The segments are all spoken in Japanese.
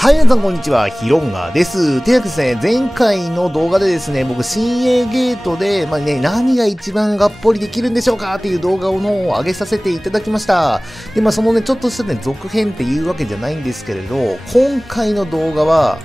はい、皆さんこんにちは、ヒロンガです。というわけですね、前回の動画でですね、僕、新鋭ゲートで、まあね、何が一番がっぽりできるんでしょうかっていう動画をの上げさせていただきました。で、まあそのね、ちょっとしたね、続編っていうわけじゃないんですけれど、今回の動画は、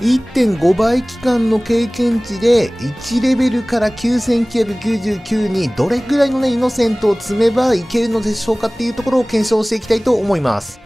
1.5倍期間の経験値で1レベルから9999にどれくらいのね、イノセントを積めばいけるのでしょうかっていうところを検証していきたいと思います。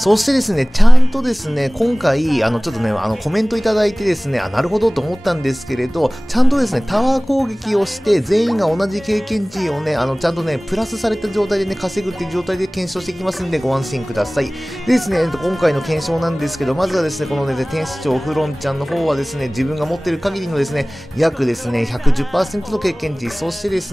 そしてですね、ちゃんとですね、今回、あの、ちょっとね、あの、コメントいただいてですね、あ、なるほどと思ったんですけれど、ちゃんとですね、タワー攻撃をして、全員が同じ経験値をね、あの、ちゃんとね、プラスされた状態でね、稼ぐっていう状態で検証していきますんで、ご安心ください。でですね、えっと今回の検証なんですけど、まずはですね、このね、天使長フロンちゃんの方はですね、自分が持ってる限りのですね、約ですね、110%の経験値、そしてです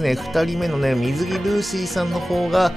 ね、2人目のね、水着ルーシーさんの方が、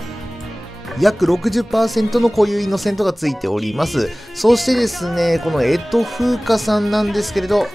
約60%の固有イノセントがついております。そしてですね、このエトフーカさんなんですけれど、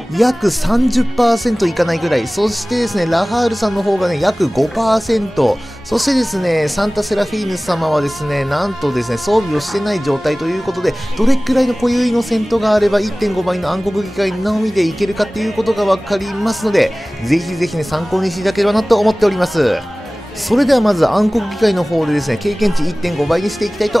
約30%いかないぐらい。そしてですね、ラハールさんの方がね、約5%。そしてですね、サンタセラフィーヌ様はですね、なんとですね、装備をしてない状態ということで、どれくらいの固有イノセントがあれば1.5倍の暗黒議会のみでいけるかっていうことがわかりますので、ぜひぜひね、参考にしていただければなと思っております。それではまず暗黒機械の方でですね、経験値1.5倍にしていきたいと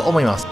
思います。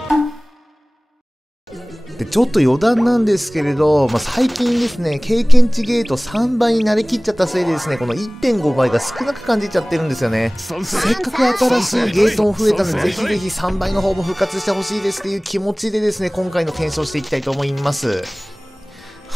でちょっと余談なんですけれど、まあ、最近ですね、経験値ゲート3倍になりきっちゃったせいでですね、この1.5倍が少なく感じちゃってるんですよね。せっかく新しいゲートも増えたので、ぜひぜひ3倍の方も復活してほしいですっていう気持ちでですね、今回の検証していきたいと思います。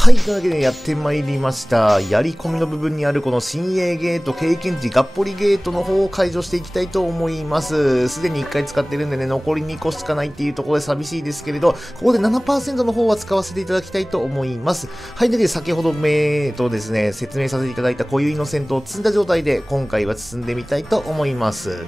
はい、というわけでやってまいりました。やり込みの部分にあるこの新鋭ゲート、経験値、がっぽりゲートの方を解除していきたいと思います。すでに1回使ってるんでね、残り2個しかないっていうところで寂しいですけれど、ここで7%の方は使わせていただきたいと思います。はい、というわけで先ほどめとですね、説明させていただいた固有イノセントを積んだ状態で、今回は進んでみたいと思います。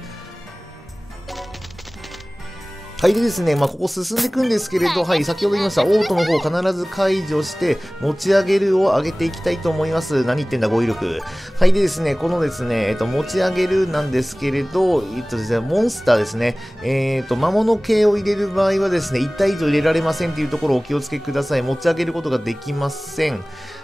はい、でですね、まあ、ここ進んでいくんですけれど、はい、先ほど言いました、オートの方必ず解除して、持ち上げるを上げていきたいと思います。何言ってんだ、語彙力。はい、でですね、このですね、えっと、持ち上げるなんですけれど、えっとですね、モンスターですね、えっと、魔物系を入れる場合はですね、1体以上入れられませんというところをお気をつけください。持ち上げることができません。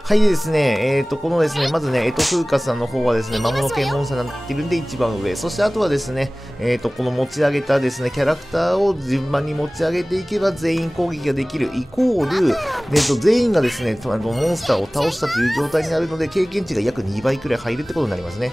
はいですね、えっ、ー、と、このですね、まずね、エトフーカスさんの方はですね、魔物系モンスターになってるんで一番上。そしてあとはですね、えっ、ー、と、この持ち上げたですね、キャラクターを順番に持ち上げていけば全員攻撃ができる。イコール、えっ、と、全員がですね、モンスターを倒したという状態になるので、経験値が約2倍くらい入るってことになりますね。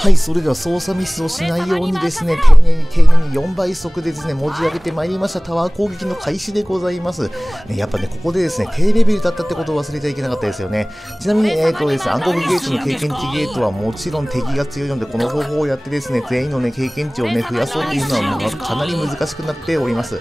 はい、それでは操作ミスをしないようにですね、丁寧に丁寧に4倍速でですね、持ち上げてまいりましたタワー攻撃の開始でございます。ね、やっぱね、ここでですね、低レベルだったってことを忘れちゃいけなかったですよね。ちなみに、えっ、ー、とですね、暗黒ゲートの経験値ゲートはもちろん敵が強いので、この方法をやってですね、全員のね、経験値をね、増やそうっていうのは、まかなり難しくなっております。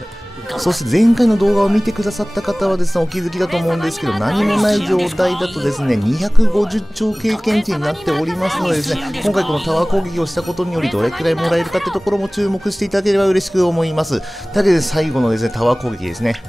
そして前回の動画を見てくださった方はですね、お気づきだと思うんですけど、何もない状態だとですね、250兆経験値になっておりますのでですね、今回このタワー攻撃をしたことによりどれくらいもらえるかってところも注目していただければ嬉しく思います。だけで最後のですね、タワー攻撃ですね。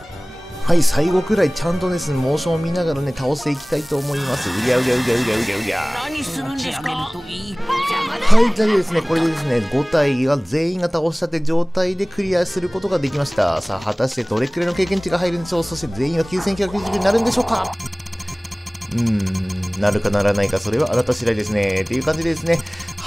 はい、最後くらいちゃんとですね、モーションを見ながらね、倒していきたいと思います。うぎゃうぎゃうぎゃうぎゃうぎゃうぎゃ。何するんですか？はい、じゃあですね、これでですね、5体が全員が倒したって状態でクリアすることができました。さあ、果たしてどれくらいの経験値が入るんでしょう？そして全員は9990になるんでしょうか？うーん、なるかならないか、それはあなた次第ですね。っていう感じでですね。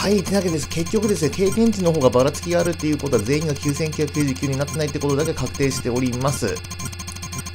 はい、というわけです。結局ですね、経験値の方がばらつきがあるっていうことは全員が9999になってないってことだけ確定しております。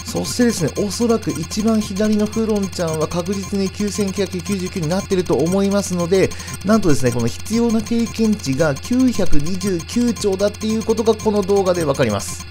そしてですね、おそらく一番左のフロンちゃんは確実に9999になってると思いますので、なんとですね、この必要な経験値が929兆だっていうことがこの動画でわかります。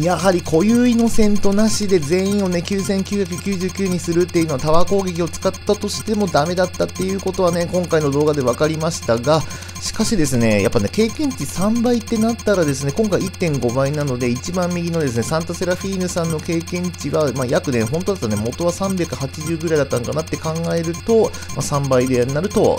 やはり固有イノセントなしで全員をね、9999にするっていうのはタワー攻撃を使ったとしてもダメだったっていうことはね、今回の動画で分かりましたが、しかしですね、やっぱね、経験値3倍ってなったらですね、今回1.5倍なので、一番右のですね、サンタセラフィーヌさんの経験値は、まあ、約ね、本当だったらね、元は380ぐらいだったのかなって考えると、まあ、3倍でなると、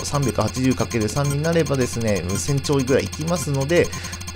380×3 になればですね、1000兆位ぐらいいきますので、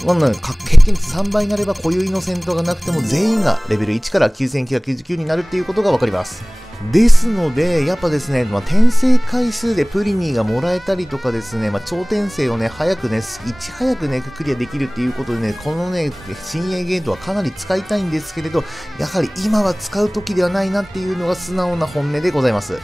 まあ、経験値3倍になれば固有イノセントがなくても全員がレベル1から9999になるっていうことが分かります。ですので、やっぱですね、まあ、転生回数でプリニーがもらえたりとかですね、まあ、超転生をね、早くね、いち早くね、クリアできるっていうことでね、このね、新鋭ゲートはかなり使いたいんですけれど、やはり今は使う時ではないなっていうのが素直な本音でございます。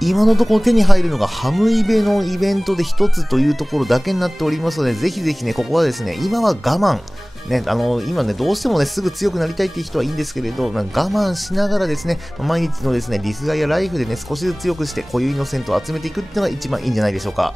今のところ手に入るのがハムイベのイベントで1つというところだけになっておりますので、ぜひぜひね、ここはですね、今は我慢。ね、あの、今ね、どうしてもね、すぐ強くなりたいっていう人はいいんですけれど、まあ、我慢しながらですね、毎日のですね、リスガイやライフでね、少しずつ強くして、固有の戦闘を集めていくっていうのが一番いいんじゃないでしょうか。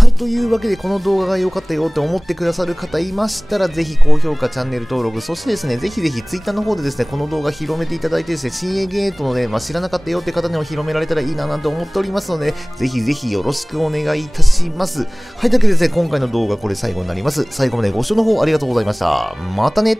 はい、というわけでこの動画が良かったよって思ってくださる方いましたら、ぜひ高評価、チャンネル登録、そしてですね、ぜひぜひ Twitter の方でですね、この動画広めていただいてですね、新鋭ゲートのね、まあ、知らなかったよって方にも広められたらいいななんて思っておりますので、ぜひぜひよろしくお願いいたします。はい、というわけでですね、今回の動画これ最後になります。最後までご視聴の方ありがとうございました。またね